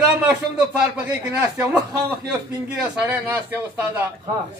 دا ماشوم د پار پکې کې ناشته او مخامخ یو سپینګیره سړی ناشته استاد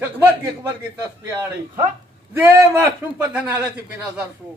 خدمت کې خبر کې تسبیح اړي دې ماشوم په دناله چې په نظر شو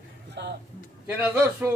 چې نظر شو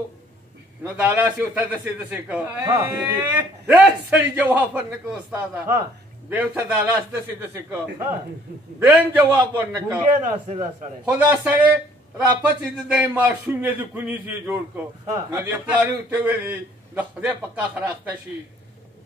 نو دا لاس یو ته دسې دسې کو هیڅ سړي جواب ورنکو استاد به ته دا لاس دسې دسې کو به جواب ورنکو خدا سړی راپتی د دې ماشوم یې د کونی زی جوړ کو نو دې پلار یې ته ویلي د خدای په کاخ راخته شي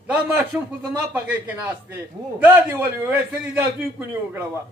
دا ماشوم خو زما په غېږ کې ناست دی دا دې ولې وویل ته دې دا دوی کونی وکړه وه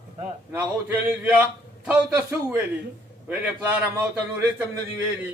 نو هغه ورته ویلي بیا تا ورته څه وویلي ویلې پلاره ما ورته نور هېڅ هم نه دي ویلي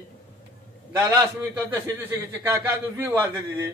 دا لاس مې ورته داسې داسې چې کاکا د دوی واده دی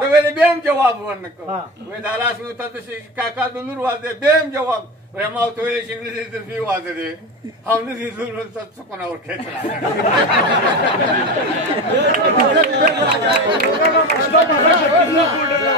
د ویلې بیا هم جواب ورنه کړ وې دا لاس مې ورته شي کاکا د نور واده بیا هم جواب وې ما ورته ویلې چې نه دې د دوی واده دی او نه دې زور ورته څکونه ورکړې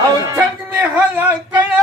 او څنګه مې حیا کړه